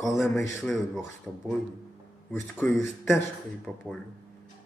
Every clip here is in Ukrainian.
Коли ми йшли удвох з тобою, вузькою стежкою по полю,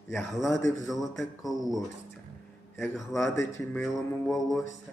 я гладив золоте колосся, як гладить і милому волосся,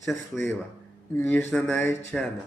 щаслива, ніжна наречена,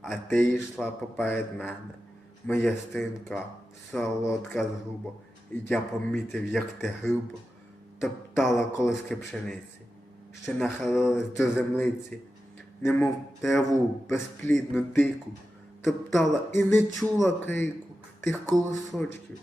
а ти йшла поперед мене, моя стинка, солодка згуба, і я помітив, як ти грубо топтала колоски пшениці, що нахилилась до землиці, немов траву безплідну дику, топтала і не чула крику тих колосочків.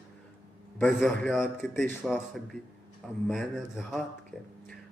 Без оглядки ти йшла собі, а в мене згадки.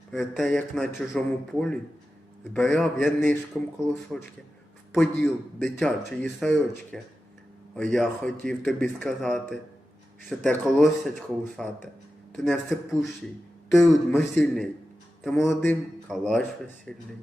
Про те, як на чужому полі збирав я нишком колосочки в поділ дитячої сорочки. А я хотів тобі сказати, що те колосячко усате, то не всепущий, труд мосільний, та молодим калач весільний.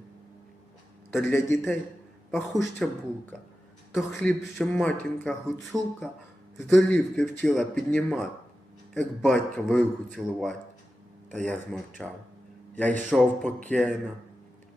То для дітей пахуща булка, то хліб, що матінка гуцулка з долівки вчила піднімати, як батька в руку цілувати. Та я змовчав. Я йшов покійно,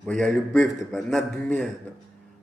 бо я любив тебе надмірно,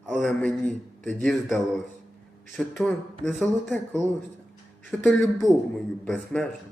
але мені тоді здалось, що то не золоте колося, що то любов мою безмежну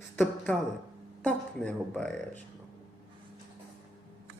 стоптали так необережно.